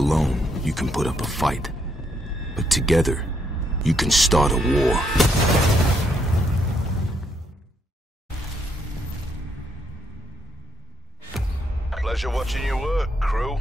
Alone, you can put up a fight. But together, you can start a war. Pleasure watching you work, crew.